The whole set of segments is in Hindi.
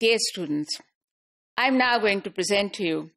Dear students, I'm now going to present to you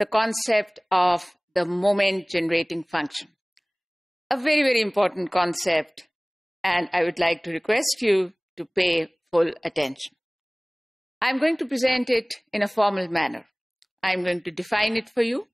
the concept of the moment generating function. A very, very important concept, and I would like to request you to pay full attention. I'm going to present it in a formal manner. I'm going to define it for you.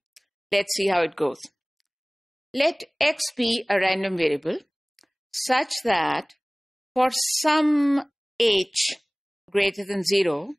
Let's see how it goes. Let x be a random variable such that for some h greater than 0,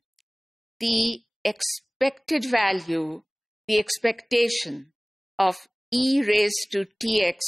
the expected value, the expectation of e raised to tx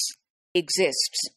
exists,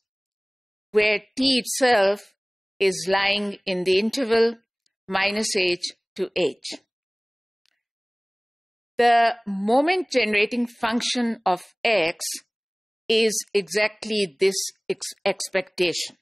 where t itself is lying in the interval minus h to h. The moment generating function of x is exactly this ex expectation.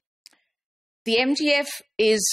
The MGF is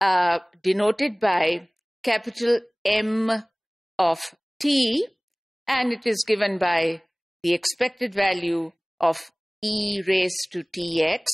uh, denoted by capital M of t, and it is given by the expected value of e raised to tx,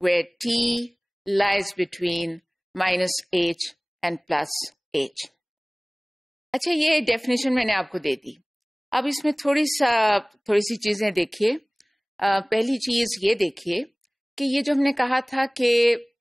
where t lies between minus h and plus h. अच्छा ये डेफिनेशन मैंने आपको दे दी अब इसमें थोड़ी सा थोड़ी सी चीज़ें देखिए पहली चीज़ ये देखिए कि ये जो हमने कहा था कि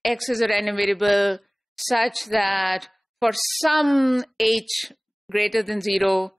is a random variable such that for some h greater than zero,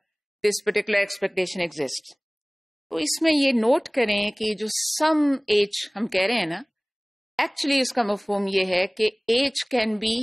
this particular expectation exists. तो इसमें ये नोट करें कि जो सम एज हम कह रहे हैं ना एक्चुअली इसका मफहम ये है कि h can be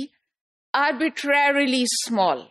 arbitrarily small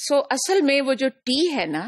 so असल में वो जो टी है ना,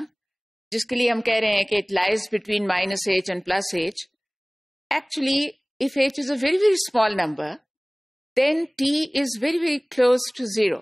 जिसके लिए हम कह रहे हैं कि it lies between minus h and plus h actually if h is a very very small number then t is very very close to zero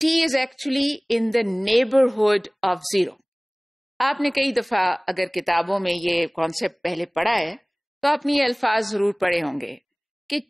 t is actually in the neighbourhood of zero आपने कई दफ़ा अगर किताबों में ये कॉन्सेप्ट पहले पढ़ा है तो आपने ये अल्फाज ज़रूर पढ़े होंगे कि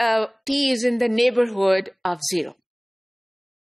t is in the neighbourhood of zero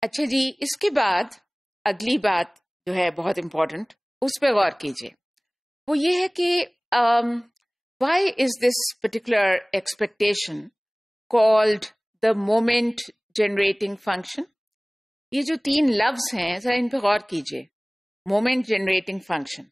अच्छा जी, इसके बाद अगली बात जो है बहुत इंपॉर्टेंट उस पर गौर कीजिए। वो ये है कि why is this particular expectation called the moment generating function ये जो तीन लव्स हैं, जरा इन पर गौर कीजिए। मोमेंट जनरेटिंग फ़ंक्शन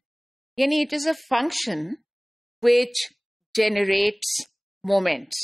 यानी it is a function which generates moments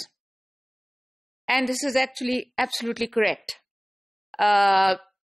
and this is actually absolutely correct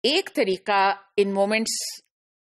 एक तरीका इन मोमेंट्स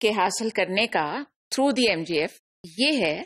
के हासिल करने का through the M G F ये है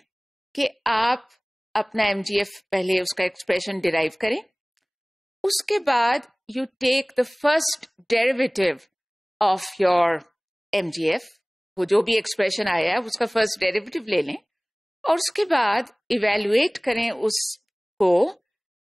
कि आप अपना एम जी एफ़ पहले उसका एक्सप्रेशन डिराइव करें। उसके बाद you take the first derivative of your MGF वो जो भी एक्सप्रेशन आया है, उसका फ़र्स्ट डेरिवेटिव ले लें और उसके बाद इवेल्युएट करें उसको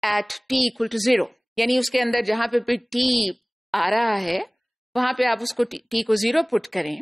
at t equal to zero यानी उसके अंदर जहाँ पे भी टी आ रहा है, वहाँ पे आप उसको टी को ज़ीरो पुट करें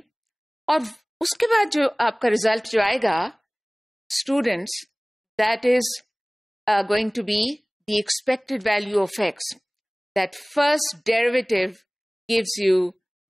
और उसके बाद जो आपका रिज़ल्ट जो आएगा students that is going to be the expected value of x that first derivative gives you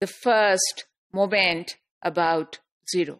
the first moment about 0.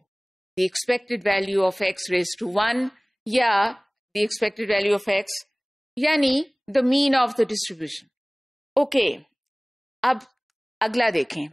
The expected value of x raised to 1 yeah, the expected value of x yani the mean of the distribution. Okay, अब अगला देखें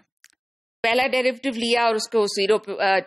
पहला डेरिवेटिव लिया और उसको ज़ीरो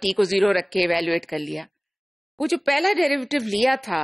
टी को ज़ीरो रख के इवेल्युएट कर लिया वो जो पहला डेरिवेटिव लिया था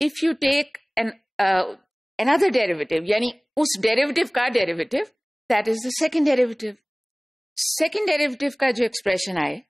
if you take an another derivative यानी उस डेरिवेटिव का derivative that is the second derivative second derivative का जो एक्सप्रेशन आए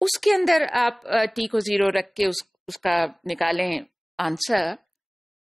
उसके अंदर आप टी को ज़ीरो रख के उस, उसका निकालें आंसर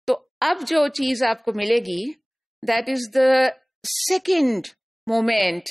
तो अब जो चीज़ आपको मिलेगी that is the second moment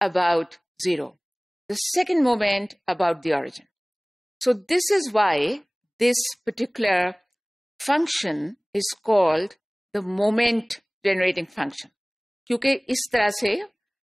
about zero the second moment about the origin so this is why this particular function is called the moment generating function क्योंकि इस तरह से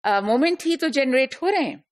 मोमेंट uh, ही तो जनरेट हो रहे हैं।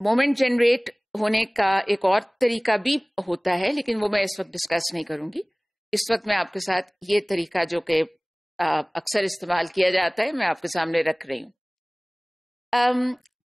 मोमेंट जनरेट होने का एक और तरीका भी होता है लेकिन वो मैं इस वक्त डिस्कस नहीं करूँगी। इस वक्त मैं आपके साथ ये तरीका जो कि अक्सर इस्तेमाल किया जाता है मैं आपके सामने रख रही हूँ।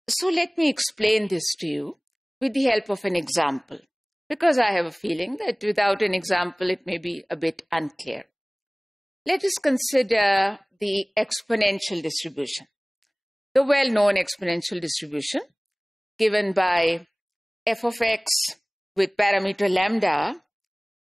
So let me explain this to you with the help of an example because I have a feeling that without an example it may be a bit unclear. Let us consider the exponential distribution. the well-known exponential distribution given by f of x with parameter lambda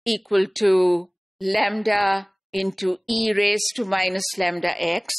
equal to lambda into e raised to minus lambda x,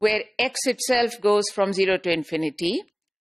where x itself goes from 0 to infinity,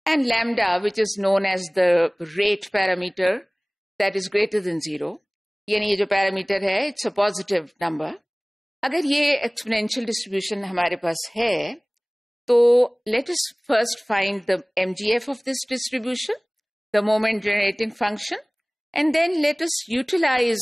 and lambda, which is known as the rate parameter, that is greater than 0. यानी ये जो पैरामीटर है इट्स अ पॉजिटिव नंबर अगर ये एक्सपोनेंशियल डिस्ट्रीब्यूशन हमारे पास है तो let us first find the MGF of this distribution the moment generating function and then let us utilize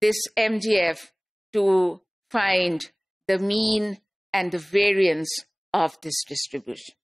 this MGF to find the mean and the variance of this distribution.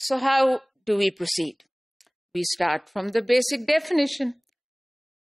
So how do we proceed? We start from the basic definition.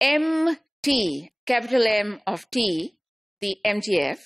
MT, capital M of T, the MGF,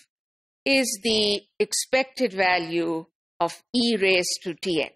is the expected value of e raised to tx.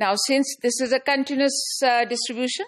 Now, since this is a continuous uh, distribution,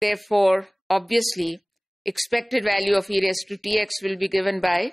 therefore, obviously, expected value of e raised to tx will be given by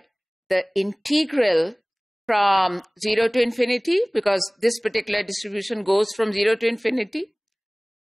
the integral from 0 to infinity because this particular distribution goes from 0 to infinity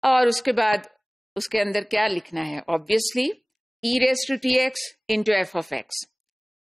और उसके बाद उसके अंदर क्या लिखना है obviously e raise to t x into f of x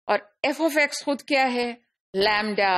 और एफ़ ऑफ़ एक्स खुद क्या है? Lambda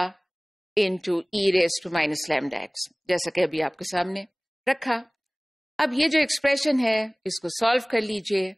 into e raise to minus lambda x जैसा कि अभी आपके सामने रखा। अब ये जो एक्सप्रेशन है, इसको सॉल्व कर लीजिए।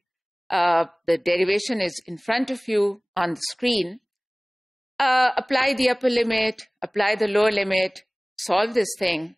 The derivation is in front of you on the screen apply the upper limit apply the lower limit solve this thing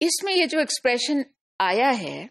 इसमें ये जो एक्सप्रेशन आया है,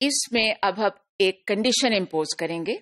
इसमें अब हम एक कंडीशन इम्पोज करेंगे।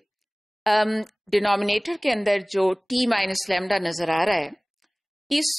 डिनोमिनेटर um, के अंदर जो टी माइनस लेमडा नज़र आ रहा है इस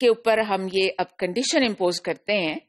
के ऊपर हम ये अब कंडीशन इम्पोज करते हैं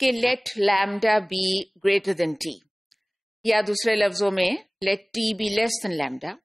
कि let lambda be greater than t या दूसरे लफ्जों में let t be less than lambda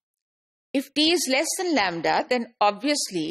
if t is less than lambda then obviously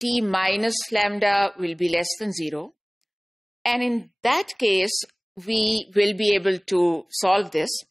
t minus lambda will be less than zero and in that case we will be able to solve this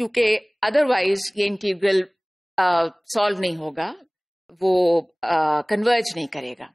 क्योंकि अदरवाइज़ ये इंटीग्रल सॉल्व uh, नहीं होगा वो कन्वर्ज uh, नहीं करेगा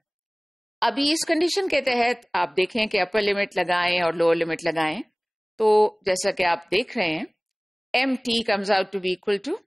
अभी इस कंडीशन के तहत आप देखें कि अपर लिमिट लगाएँ और लोअर लिमिट लगाएँ तो जैसा कि आप देख रहे हैं m t comes out to be equal to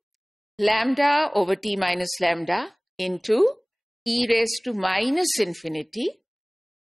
lambda over t minus lambda into e raise to minus infinity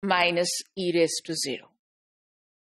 minus e raise to zero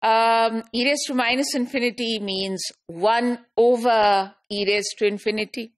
e raised to minus infinity means 1 over e raised to infinity.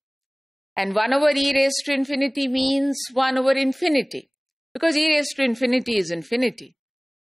And 1 over e raised to infinity means 1 over infinity. Because e raised to infinity is infinity.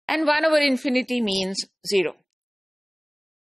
And 1 over infinity means 0.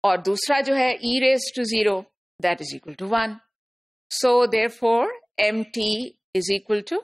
और दूसरा जो है e raised to 0, that is equal to 1. So therefore, mt is equal to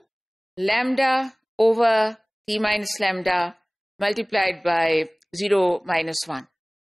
lambda over t minus lambda multiplied by zero minus one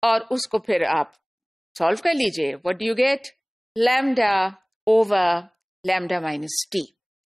और उसको फिर आप सॉल्व कर लीजिए what do you get lambda over lambda minus t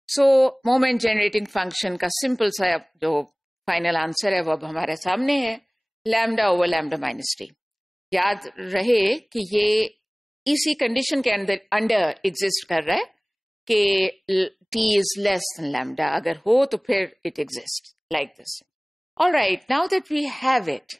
so moment generating function का सिंपल सा जो फाइनल आंसर है वो अब हमारे सामने है lambda over lambda minus t याद रहे कि ये इसी कंडीशन के अंदर अंडर एग्जिस्ट कर रहा है कि t is less than lambda अगर हो तो फिर it exist like this All right, now that we have it,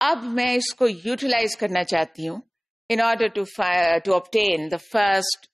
अब मैं इसको यूटिलाइज करना चाहती हूँ in order to to obtain the first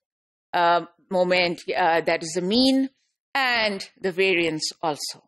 uh, moment uh, that is the mean and the variance also.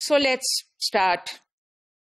So let's start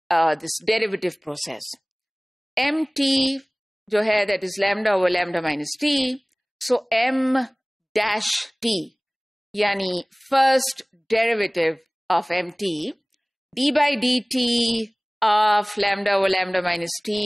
uh, this derivative process. mt जो है that is lambda over lambda minus t. So m dash t yani first derivative of mt d by d t of lambda o lambda minus t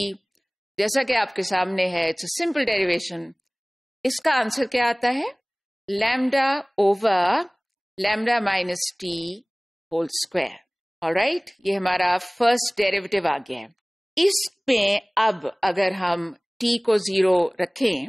जैसा कि आपके सामने है इट्स सिंपल डेरिवेशन इसका आंसर क्या आता है lambda over lambda minus t whole और राइट ये हमारा फ़र्स्ट डेरिवेटिव आ गया है। इसमें अब अगर हम टी को ज़ीरो रखें,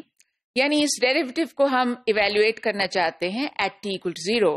यानी इस डेरिवेटिव को हम इवेल्युएट करना चाहते हैं at t equal zero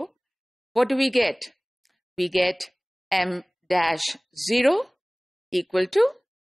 what do we get we get m dash 0 equal to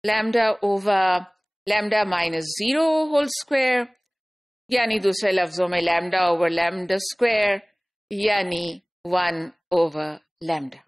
lambda over lambda minus 0 whole square यानी दूसरे लफ्जों में lambda ओवर lambda square, यानी 1 over lambda.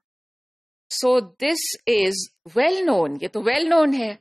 So this is well known ये तो वेल well नोन है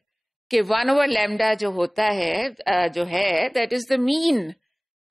कि वन ओवर लैमडा जो होता है जो है that is the mean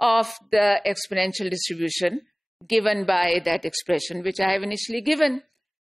of the exponential distribution given by that expression which I have initially given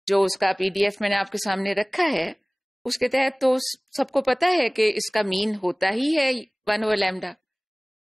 जो उसका पीडीएफ मैंने आपके सामने रखा है। उसके तहत तो सबको पता है कि इसका मीन होता ही है वन ओवर लैमडा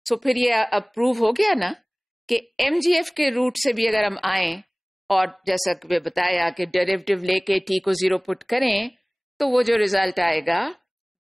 सो फिर ये अप्रूव हो गया ना कि एमजीएफ के रूट से भी अगर हम आए और जैसा कि बताया कि डेरिवेटिव लेके टी को ज़ीरो पुट करें तो वो जो रिज़ल्ट आएगा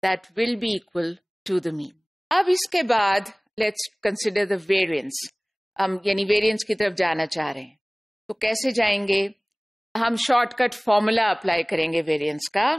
that will be equal to the mean अब इसके बाद लेट्स कंसिडर द वेरिएंस हम यानी वेरिएंस की तरफ़ जाना चाह रहे हैं। तो कैसे जाएँगे? हम शॉर्टकट फॉर्मूला अप्लाई करेंगे वेरिएंस का।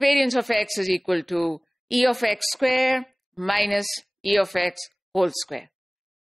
Variance of x is equal to e of x square minus e of x whole square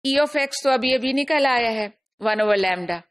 e of x तो अभी अभी निकल आया है वन ओवर लैमडा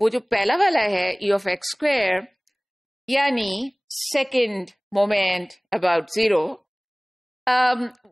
वो जो पहला वाला है ई ऑफ़ एक्स स्क्वायर यानी सेकेंड मोमेंट अबाउट ज़ीरो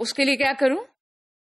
उसके लिए क्या करूँ?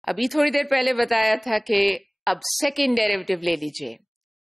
अभी थोड़ी देर पहले बताया था कि अब सेकेंड डेरिवेटिव ले लीजिए,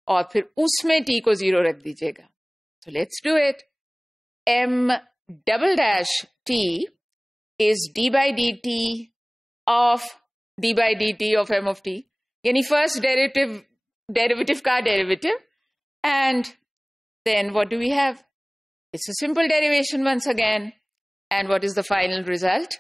और फिर उसमें टी को ज़ीरो रख दीजिएगा। तो let's do it m double dash t is d by d t of d by dt of m of t. Any first derivative derivative ka derivative and then what do we have? It's a simple derivation once again. And what is the final result?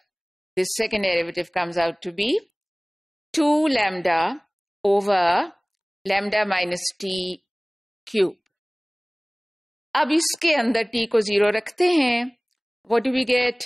This second derivative comes out to be 2 lambda over lambda minus t cube. अब इसके अंदर टी को जीरो रखते हैं what do we get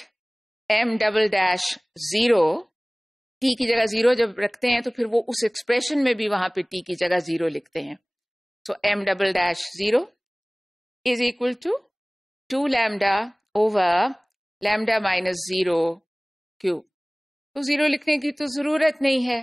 M double dash zero t की जगह ज़ीरो जब रखते हैं तो फिर वो उस एक्सप्रेशन में भी वहाँ पे टी की जगह ज़ीरो लिखते हैं। So m double dash zero is equal to two lambda over lambda minus zero cube तो ज़ीरो लिखने की तो ज़रूरत नहीं है।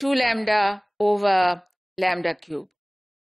Two lambda over lambda cube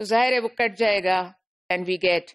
तो ज़ाहिर है वो कट जाएगा and we get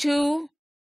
two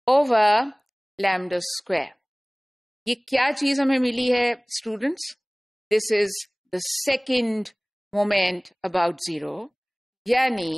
over lambda square ये क्या चीज़ हमें मिली है students this is the second moment about zero यानी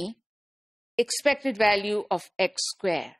expected value of x square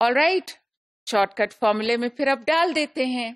all right shortcut फॉर्मूले में फिर अब डाल देते हैं।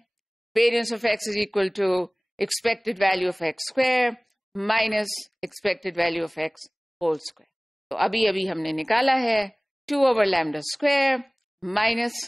Variance of x is equal to expected value of x square minus expected value of x whole square तो अभी अभी हमने निकाला है 2 over lambda square minus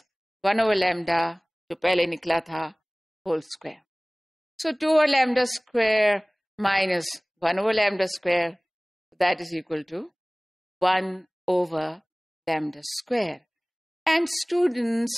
1 over lambda जो पहले निकला था whole square. So 2 over lambda square minus 1 over lambda square that is equal to 1 over lambda square. And students,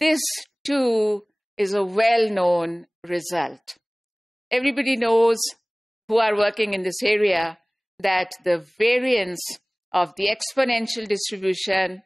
this too is a well-known result. Everybody knows who are working in this area that the variance of the exponential distribution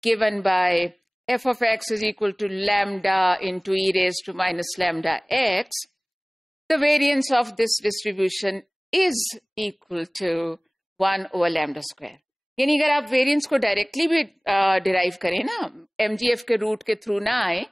given by f of x is equal to lambda into e raised to minus lambda x, the variance of this distribution is equal to 1 over lambda square. यानी अगर आप वेरिएंस को डायरेक्टली भी डिराइव करें ना एमजीएफ के रूट के थ्रू ना आए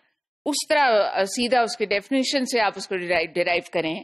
उस तरह सीधा उसके डेफिनेशन से आप उसको डिराइव करें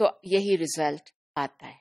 तो यही रिज़ल्ट आता है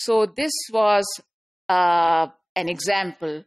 so this was uh, an example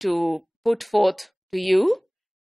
to put forth to you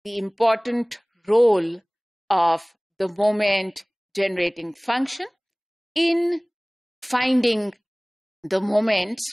the important role of the moment generating function in finding the moments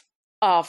of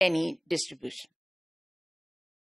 any distribution.